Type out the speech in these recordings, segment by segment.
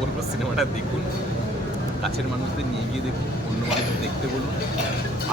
বলব সিনেমাটা দেখুন। কাছের মানুষদের নিয়ে গিয়ে দেখুন, অন্য মানুষদের দেখতে বলুন।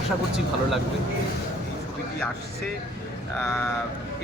আশা করছি ভালো লাগবে। এই ছবিটি আসছে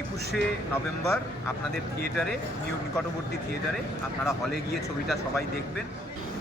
একুশে নভেম্বর আপনাদের থিয়েটারে, নিউ নিকটবর্তী থিয়েটারে। আপনারা হলে গিয়ে ছবিটা সবাই দেখবেন।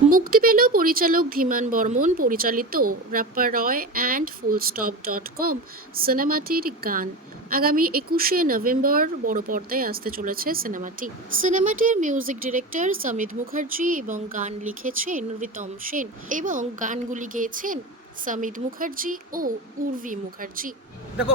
মুক্তি পেল পরিচালক ধীমান বর্মন, পরিচালিত rapper Roy and full stop dot com সিনেমাটির গান। আগামী একুশে নভেম্বর বড় পর্দায় আসতে চলেছে সিনেমাটি সিনেমাটির মিউজিক ডিরেক্টর সমিত মুখার্জি এবং গান লিখেছেন রিতম সেন এবং গানগুলি গেয়েছেন সমিত মুখার্জি ও উর্বি মুখার্জি। দেখো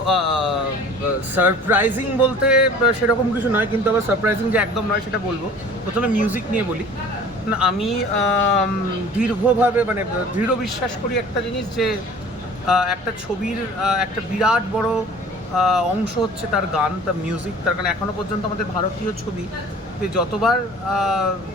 সারপ্রাইজিং বলতে সেরকম কিছু নয়, কিন্তু আবার সারপ্রাইজিং যে একদম নয় সেটা বলব। প্রথমে মিউজিক নিয়ে বলি। না, আমি দীর্ঘভাবে মানে দৃঢ় বিশ্বাস করি একটা জিনিস যে একটা ছবির একটা বিরাট বড় অংশ হচ্ছে তার গান, তার মিউজিক তার কারণে এখনও পর্যন্ত আমাদের ভারতীয় ছবিতে যতবার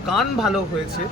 গান ভালো হয়েছে,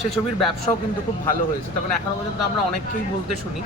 সে ছবির ব্যবসাও কিন্তু খুব ভালো হয়েছে। তখন এখনও পর্যন্ত আমরা অনেককেই বলতে শুনি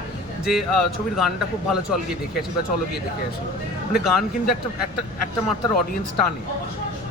যে ছবির গানটা খুব ভালো চল গিয়ে দেখে আসি বা চলো গিয়ে দেখে আসি। মানে গান কিন্তু একটা একটা একটা মাত্রার অডিয়েন্স টানে।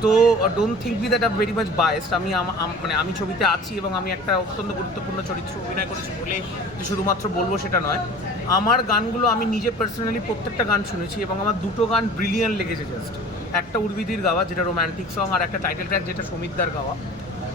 তো don't think be that um very much biased আমি মানে আমি ছবিতে আছি এবং আমি একটা অত্যন্ত গুরুত্বপূর্ণ চরিত্র অভিনয় করেছি বলে যে শুধুমাত্র বলব সেটা নয়। আমার গানগুলো আমি নিজে পার্সোনালি প্রত্যেকটা গান শুনেছি এবং আমার দুটো গান ব্রিলিয়ান লেগেছে জাস্ট একটা উর্বিদির গাওয়া, যেটা রোম্যান্টিক সং আর একটা টাইটেল ট্র্যাক যেটা সমিতদার গাওয়া।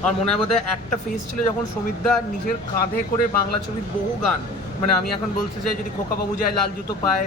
আমার মনে হয় একটা ফেস ছিল যখন সমিতদা নিজের কাঁধে করে বাংলা ছবির বহু গান মানে আমি এখন বলতে চাই যদি খোকাবাবু যায়, লাল জুতো পায়,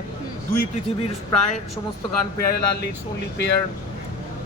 দুই পৃথিবীর প্রায় সমস্ত গান পেয়ারে লাল লিডস অনলি পেয়ার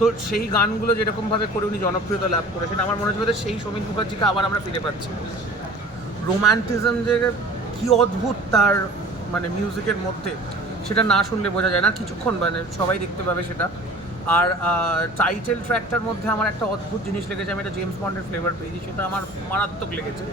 তো সেই গানগুলো যেরকমভাবে করে উনি জনপ্রিয়তা লাভ করেছেন, আমার মনে হচ্ছে সেই সমীর মুখার্জিকে আবার আমরা ফিরে পাচ্ছি। রোম্যান্টিজম যে কি অদ্ভুত তার মানে মিউজিকের মধ্যে, সেটা না শুনলে বোঝা যায় না। কিছুক্ষণ মানে সবাই দেখতে পাবে সেটা। আর টাইটেল ট্র্যাকটার মধ্যে আমার একটা অদ্ভুত জিনিস লেগেছে, আমি একটা জেমস বন্ডের ফ্লেভার পেয়েছি, সেটা আমার মারাত্মক লেগেছে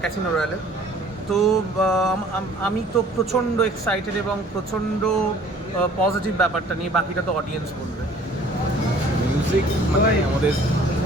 ক্যাসিনো রয়্যালে তো আমি তো প্রচণ্ড এক্সাইটেড এবং প্রচণ্ড পজিটিভ ব্যাপারটা নিয়ে বাকিটা তো অডিয়েন্স বলবে। মিউজিক মানে আমাদের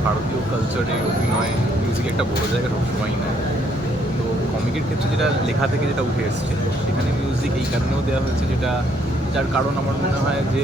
ভারতীয় কালচারে অভিনয় মিউজিক একটা বড় জায়গা সবসময়ই নেয় তো কমিকের ক্ষেত্রে যেটা লেখা থেকে যেটা উঠে এসছে, সেখানে মিউজিক এই কারণেও দেওয়া হয়েছে যেটা, যার কারণ আমার মনে হয় যে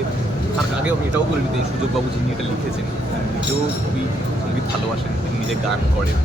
তার আগে আমি এটাও বলে দিই সুযোগবাবু যিনি এটা লিখেছেন নিজেও খুবই সংগীত ভালোবাসেন, তিনি নিজে গান করেন।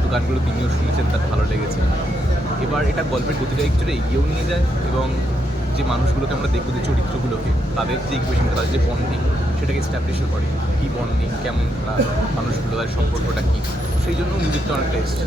তো গানগুলো তিনিও শুনেছেন, তার ভালো লেগেছে। এবার এটা গল্পের গতিটা একটুটা এগিয়েও নিয়ে যায় এবং যে মানুষগুলোকে আমরা দেখব, যে চরিত্রগুলোকে, তাদের যে ইকুয়েশনটা তাদের যে বন্ডিং সেটাকে স্ট্যাবলিশও করে কী বন্ডিং কেমন মানুষগুলো, তাদের সম্পর্কটা কী। সেই জন্য মিউজিকটা অনেকটা এসছে।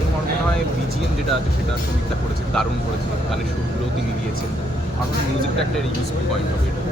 এবং আমার মনে হয় বিজিএম যেটা আছে, সেটা সঙ্গীতটা করেছে, দারুণ করেছে গানের সুরগুলোও তিনি দিয়েছেন। আমার মনে মিউজিকটা একটা ইউজফুল পয়েন্ট হবে এটা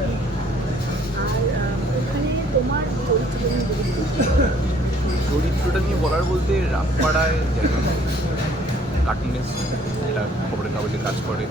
চরিত্রটা নিয়ে বলার বলতে রাতপাড়ায় যেমন কার্টুনিস্ট যেটা খবরের কাগজে কাজ করে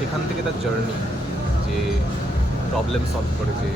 সেখান থেকে তার জার্নি যে প্রবলেম সলভ করে যে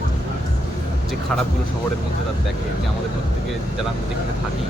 যে খারাপগুলো শহরের মধ্যে তার দেখে, যে আমাদের থেকে যারা আমরা যেখানে থাকি,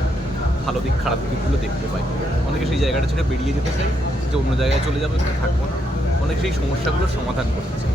ভালো দিক, খারাপ দিকগুলো দেখতে পাই অনেকে সেই জায়গাটা ছেড়ে বেরিয়ে যেতে চায়, যে অন্য জায়গায় চলে যাবে ওখানে থাকব না। অনেকে সেই সমস্যাগুলোর সমাধান করতে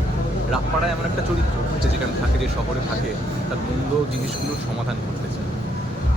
রাতপাড়ায় এমন একটা চরিত্র, যে যেখানে থাকে, যে শহরে থাকে, তার মন্দ জিনিসগুলোর সমাধান করতে চায়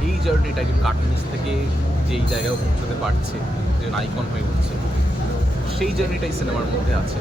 এই জার্নিটা একজন কার্টুনিস্ট থেকে যে এই জায়গায় পৌঁছতে পারছে, যে আইকন হয়ে উঠছে। সেই জার্নিটাই সিনেমার মধ্যে আছে।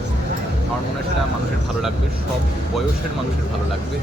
আমার মনে হয় সেটা মানুষের ভালো লাগবে সব বয়সের মানুষের ভালো লাগবে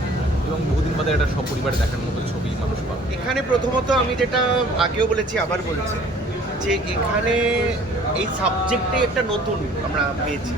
এবং বহুদিন বাদে একটা সপরিবার দেখার মতো ছবি মানুষ পাবে। এখানে প্রথমত আমি যেটা আগেও বলেছি আবার বলছি যে এখানে এই সাবজেক্টে একটা নতুন আমরা পেয়েছি।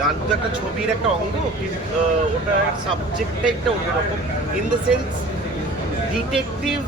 গান তো একটা ছবির একটা অঙ্গ কিন্তু আহ, ওটা সাবজেক্টটা একটা অন্যরকম। ইন দ্য সেন্স ডিটেকটিভ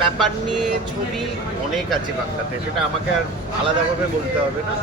ব্যাপার নিয়ে ছবি অনেক আছে বাংলাতে, সেটা আমাকে আর আলাদাভাবে বলতে হবে না।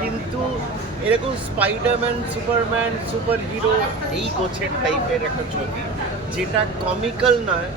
কিন্তু এরকম স্পাইডারম্যান সুপারম্যান সুপার হিরো এই গোছের টাইপের একটা ছবি, যেটা কমিক্যাল নয়,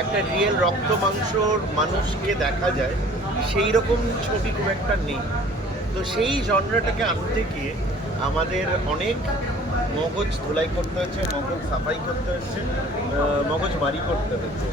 একটা রিয়েল রক্ত মাংসর মানুষকে দেখা যায়, সেই রকম ছবি খুব একটা নেই। তো সেই জনরাটাকে আনতে গিয়ে আমাদের অনেক মগজ ধুলাই করতে হচ্ছে, মগজ সাফাই করতে হচ্ছে মগজ মারি করতে হচ্ছে।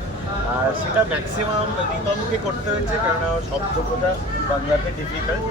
আর সেটা ম্যাক্সিমাম রিতমকে করতে হয়েছে কেননা সব খোঁজা বাংলাতে ডিফিকাল্ট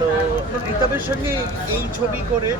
তো রিতমের সঙ্গে এই ছবি করে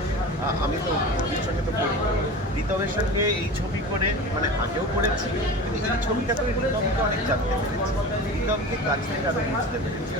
আমি তো ওর সঙ্গে এই ছবি করে মানে আগেও করেছি, কিন্তু এই ছবিটা করে রিতমকে অনেক জানতে পেরেছি। রিতমকে কাছ থেকে আরও বুঝতে পেরেছি।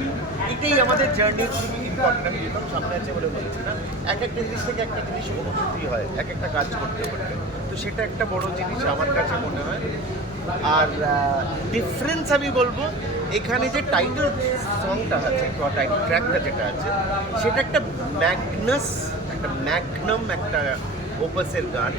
এটাই আমাদের জার্নির ইম্পর্টেন্ট রিতম সামনে আছে বলে বলছি না। এক একটা জিনিস থেকে একটা জিনিস অনুভূতি হয়, এক একটা কাজ করতে করতে। তো সেটা একটা বড় জিনিস আমার কাছে মনে হয়। আর ডিফারেন্স আমি বলব, এখানে যে টাইটেল সংটা আছে ট্র্যাকটা যেটা আছে, সেটা একটা ম্যাগনাস একটা ম্যাগনাম একটা ওপাসের গান,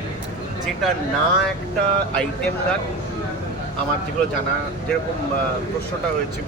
যেটা না একটা আইটেম গান, আমার যেগুলো জানা, যেরকম প্রশ্নটা হয়েছিল,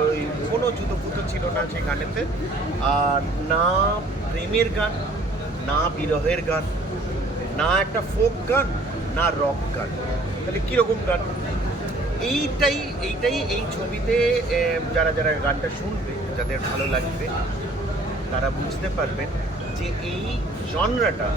ওই কোনো জুতো ফুতো ছিল না সেই গানেতে। আর না প্রেমের গান, না বিরহের গান, না একটা ফোক গান, না রক গান। তাহলে কীরকম গান? এইটাই এইটাই এই ছবিতে যারা যারা গানটা শুনবে, যাদের ভালো লাগবে, তারা বুঝতে পারবেন যে এই জনরাটা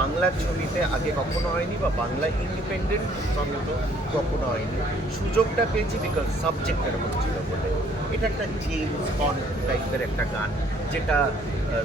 বাংলা ছবিতে আগে কখনো হয়নি বা বাংলা ইন্ডিপেন্ডেন্ট সঙ্গে তো কখনো হয়নি। সুযোগটা পেয়েছি বিকজ সাবজেক্ট এরকম ছিল বলে। এটা একটা জেমস বন্ড টাইপের একটা গান, যেটা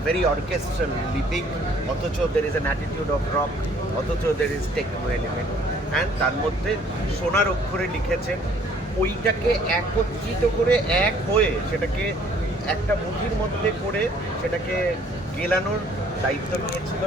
ভেরি অর্কেস্ট্রাল লিপিক অথচ there is an attitude of rock অথচ there is techno element and তার মধ্যে সোনার অক্ষরে লিখেছেন ওইটাকে একত্রিত করে এক হয়ে সেটাকে একটা মুঠির মধ্যে করে সেটাকে গেলানোর দায়িত্ব নিয়েছিল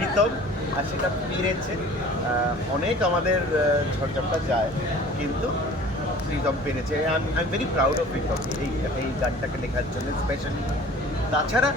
রিতম আর সেটা পেরেছে অনেক আমাদের ঝড়ঝাপটা যায়, কিন্তু রিতম পেরেছে I am very proud of Ritam এই এই গানটাকে লেখার জন্য স্পেশালি তাছাড়া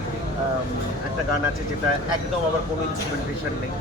একটা গান আছে যেটা একদম আবার কোনো ইনস্ট্রুমেন্টেশন নেই,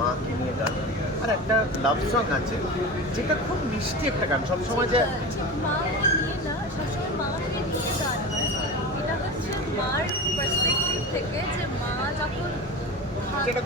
মাকে নিয়ে গান। আর একটা লাভ সং আছে, যেটা খুব মিষ্টি একটা গান। সবসময় যে মার পার্সপেক্টিভ থেকে যে সেটা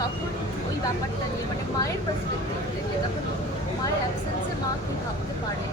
তখন ওই ব্যাপারটা নিয়ে মানে মায়ের পার্সপেক্টিভ থেকে তখন মায়ের অ্যাবসেন্সে মা কি ভাবতে পারে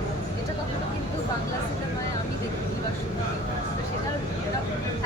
এটা কখনো কিন্তু বাংলা সিনেমায় আমি দেখিনি বা শুনিনি। সেটা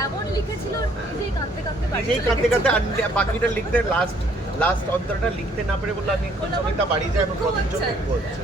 এমন লিখেছিল নিজেই কাঁদতে কাঁদতে নিজেই কাঁদতে কাঁদতে বাকিটা লিখতে লাস্ট লাস্ট অন্তরটা লিখতে না পেরে বলল আমি বলল, বাড়ি যাই হচ্ছে। দুঃখ হচ্ছে।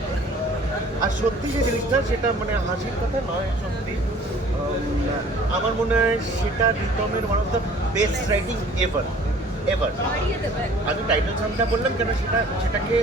আর সত্যি যে জিনিসটা সেটা মানে হাসির কথা নয় সত্যি আমার মনে হয় সেটা রিতমের one of the best writing ever ever. আমি টাইটেল সংটা বললাম কেন সেটা, সেটাকে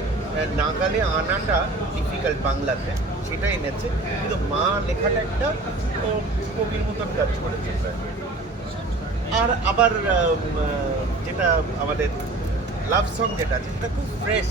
নাগালে আনাটা ডিফিকাল্ট বাংলাতে, সেটা এনেছে কিন্তু মা লেখাটা একটা কবির মতন কাজ করেছে। আর আবার যেটা আমাদের লাভ সং যেটা আছে, সেটা খুব ফ্রেশ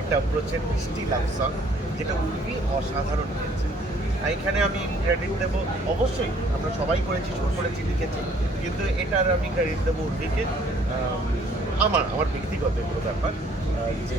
একটা অ্যাপ্রোচের মিষ্টি লাভ সং যেটা উর্মি অসাধারণ হয়েছে এখানে আমি ক্রেডিট দেবো। অবশ্যই আমরা সবাই করেছি সুর করেছি লিখেছি। কিন্তু এটার আমি ক্রেডিট দেবো উর্মিকে আমার আমার ব্যক্তিগত এগুলো ব্যাপার যে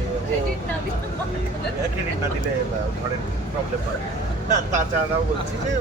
ক্রেডিট না দিলে আহ, ধরেন প্রবলেম হয়। না তাছাড়াও বলছি যে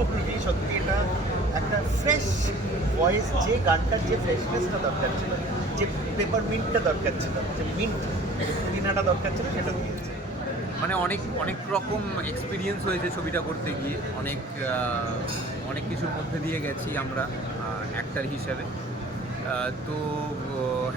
উর্মি সত্যি এটা একটা ফ্রেশ ভয়েস যে গানটার যে ফ্রেশনেসটা দরকার ছিল যে পেপার মিন্টটা দরকার ছিল যে মিন্ট পুদিনাটা দরকার ছিল সেটা দিয়েছে। মানে অনেক অনেক রকম এক্সপিরিয়েন্স হয়েছে ছবিটা করতে গিয়ে। অনেক অনেক কিছুর মধ্যে দিয়ে গেছি আমরা অ্যাক্টার হিসাবে। তো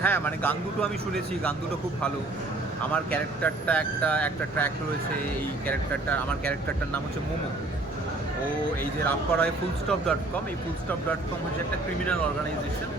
হ্যাঁ মানে গান দুটো আমি শুনেছি গান দুটো খুব ভালো। আমার ক্যারেক্টারটা একটা একটা ট্র্যাক রয়েছে, এই ক্যারেক্টারটা আমার ক্যারেক্টারটার নাম হচ্ছে মোমো। ও, এই যে রাম করা হয় ফুলস্টপ ডট কম এই ফুলস্টপ ডট কম হচ্ছে একটা ক্রিমিনাল অর্গানাইজেশন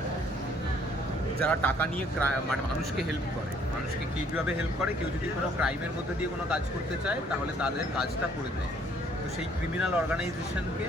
যারা টাকা নিয়ে মানে মানুষকে হেল্প করে। মানুষকে কীভাবে হেল্প করে, কেউ যদি কোনো ক্রাইমের মধ্যে দিয়ে কোনো কাজ করতে চায়, তাহলে তাদের কাজটা করে দেয়। তো সেই ক্রিমিনাল অর্গানাইজেশনকে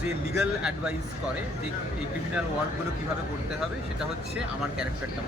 যে লিগ্যাল অ্যাডভাইস করে যে এই ক্রিমিনাল ওয়ার্কগুলো কীভাবে করতে হবে, সেটা হচ্ছে আমার ক্যারেক্টারটা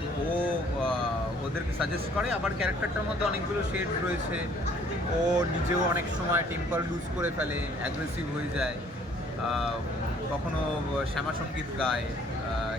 তো ও ওদেরকে সাজেস্ট করে, আবার ক্যারেক্টারটার মধ্যে অনেকগুলো শেড রয়েছে। ও নিজেও অনেক সময় টেম্পার লুজ করে ফেলে অ্যাগ্রেসিভ হয়ে যায়। কখনো শ্যামা সংগীত গায়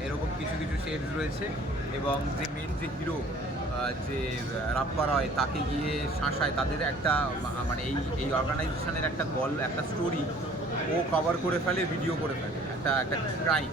এরকম কিছু কিছু শেডস রয়েছে। এবং যে মেন যে হিরো যে রাপ্পা রয় তাকে গিয়ে শাঁসায় তাদের একটা মানে এই এই অর্গানাইজেশনের একটা গল, একটা স্টোরি ও কভার করে ফেলে ভিডিও করে ফেলে, একটা একটা ক্রাইম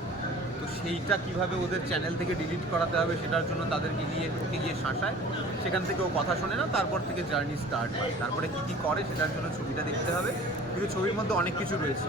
তো সেইটা কীভাবে ওদের চ্যানেল থেকে ডিলিট করাতে হবে সেটার জন্য তাদেরকে গিয়ে, ওকে গিয়ে শাঁসায়, সেখান থেকে ও কথা শোনে না, তারপর থেকে জার্নি স্টার্ট হয়। তারপরে কী কী করে সেটার জন্য ছবিটা দেখতে হবে। কিন্তু ছবির মধ্যে অনেক কিছু রয়েছে।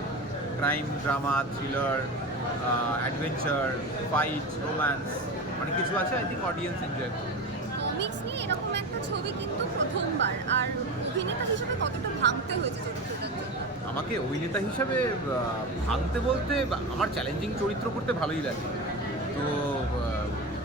Crime drama thriller adventure fight romance অনেক কিছু আছে? আই থিঙ্ক অডিয়েন্স এনজয় করবে। কমিক্স নিয়ে এরকম একটা ছবি কিন্তু প্রথমবার আর অভিনেতা হিসেবে কতটা ভাঙতে হয়েছে চরিত্রটার জন্য? আমাকে অভিনেতা হিসাবে ভাঙতে বলতে আমার চ্যালেঞ্জিং চরিত্র করতে ভালোই লাগে। তো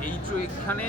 এই এখানে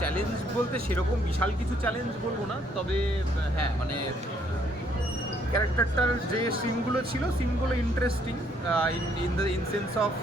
চ্যালেঞ্জ বলতে সেরকম বিশাল কিছু চ্যালেঞ্জ বলব না তবে হ্যাঁ মানে ক্যারেক্টারটার যে সিনগুলো ছিল সিনগুলো interesting in in the in sense of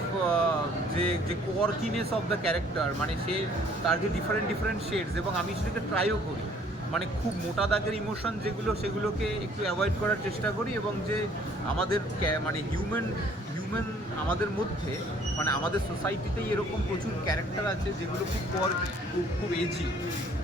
যে যে কোয়ার্কিনেস অফ দ্য ক্যারেক্টার মানে সে, তার যে ডিফারেন্ট ডিফারেন্ট শেডস এবং আমি সেটাকে ট্রাইও করি। মানে খুব মোটা দাগের ইমোশন যেগুলো, সেগুলোকে একটু অ্যাভয়েড করার চেষ্টা করি, এবং যে আমাদের মানে হিউম্যান হিউম্যান আমাদের মধ্যে মানে আমাদের সোসাইটিতেই এরকম প্রচুর ক্যারেক্টার আছে যেগুলো খুব পর, খুব এজি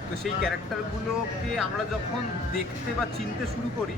তো সেই ক্যারেক্টারগুলোকে আমরা যখন দেখতে বা চিনতে শুরু করি,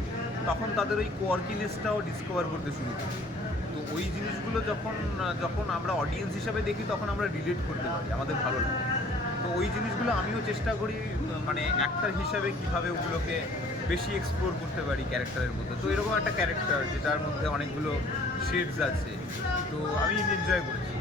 তখন তাদের ওই কোয়ার্কিনেসটাও ডিসকভার করতে শুরু করি। তো ওই জিনিসগুলো যখন যখন আমরা অডিয়েন্স হিসাবে দেখি, তখন আমরা রিলেট করতে পারি, আমাদের ভালো লাগে। তো ওই জিনিসগুলো আমিও চেষ্টা করি মানে অ্যাক্টার হিসাবে কীভাবে ওগুলোকে বেশি এক্সপ্লোর করতে পারি ক্যারেক্টারের মধ্যে। তো এরকম একটা ক্যারেক্টার যেটার মধ্যে অনেকগুলো শেডস আছে। তো আমি এনজয় করেছি।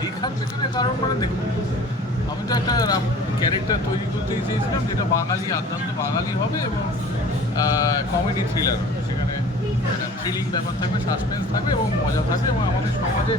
লেখার পেছনে কারণ মানে দেখুন, আমি তো একটা ক্যারেক্টার তৈরি করতে চেয়েছিলাম, যেটা বাঙালি আদ্যান্ত বাঙালি হবে এবং কমেডি থ্রিলার সেখানে থ্রিলিং ব্যাপার থাকবে সাসপেন্স থাকবে এবং মজা থাকবে এবং আমাদের সমাজে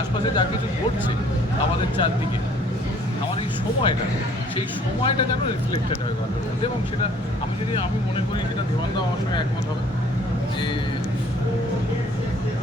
আশপাশে যা কিছু ঘটছে আমাদের চারদিকে, আমার এই সময়টা, সেই সময়টা যেন রিফ্লেক্টেড হয়ে মধ্যে এবং সেটা আমি যদি আমি মনে করি সেটা দেবানন্দা আমার সঙ্গে একমত হবে। যে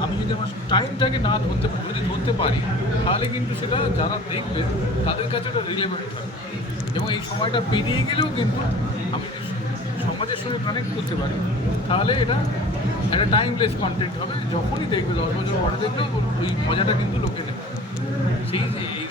আমি যদি আমার টাইমটাকে না ধরতে যদি ধরতে পারি, তাহলে কিন্তু সেটা যারা দেখবে, তাদের কাছে ওটা রিলেভেন্ট হবে। এবং এই সময়টা পেরিয়ে গেলেও কিন্তু আমি সমাজের সঙ্গে কানেক্ট করতে পারি। তাহলে এটা একটা টাইমলেস কন্টেন্ট হবে। যখনই দেখবে, দশ বছর পরে দেখবে, ওই মজাটা কিন্তু লোকে নেবে। সেই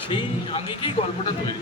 সেই আঙ্গিকেই গল্পটা তৈরি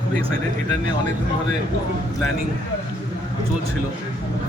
খুবই এক্সাইটেড এটা নিয়ে অনেক দিন ধরে প্ল্যানিং চলছিল।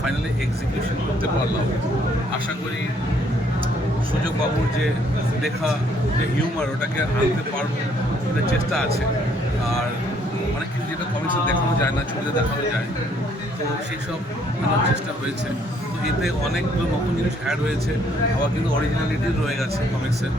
ফাইনালি এক্সিকিউশন করতে পারলাম। আশা করি সুযোগ বাবুর যে লেখা যে হিউমার ওটাকে আনতে পারব এটা চেষ্টা আছে। আর অনেক কিছু যেটা কমিক্সে দেখানো যায় না, ছবিতে দেখানো যায়, তো সেই সব চেষ্টা হয়েছে। এতে অনেকগুলো নতুন জিনিস অ্যাড হয়েছে, আবার কিন্তু অরিজিনালিটি রয়ে গেছে কমিক্সের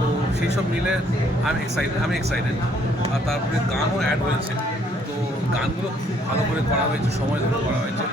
তো সেই সব মিলে আমি এক্সাইটেড আমি এক্সাইটেড আর তারপরে গানও অ্যাড হয়েছে। তো গানগুলো ভালো করে করা হয়েছে, সময় ধরে করা হয়েছে।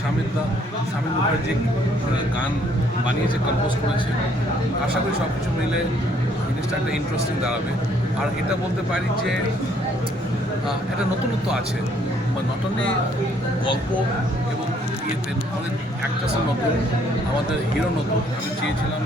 স্বামীদা স্বামী মুখার্জি গান বানিয়েছে কম্পোজ করেছে। আশা করি সব কিছু মিলে জিনিসটা একটা ইন্টারেস্টিং দাঁড়াবে। আর এটা বলতে পারি যে একটা নতুনত্ব আছে। নট অনলি গল্প ইয়েতে আমাদের অ্যাক্টার্সের নতুন, আমাদের হিরো নতুন। আমি চেয়েছিলাম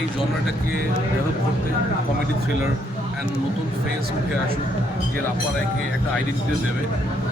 এই জনরাটাকে ডেভেলপ করতে কমেডি থ্রিলার অ্যান্ড নতুন ফেস উঠে আসুক, যে রাপার একে একটা আইডেন্টিটি দেবে।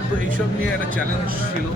তো এইসব নিয়ে একটা চ্যালেঞ্জ ছিল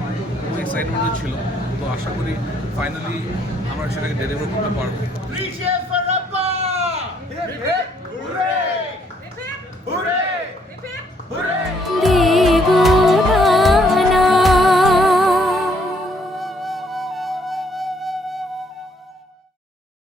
খুব এক্সাইটমেন্টও ছিল। তো আশা করি ফাইনালি আমরা সেটাকে ডেলিভার করতে পারব।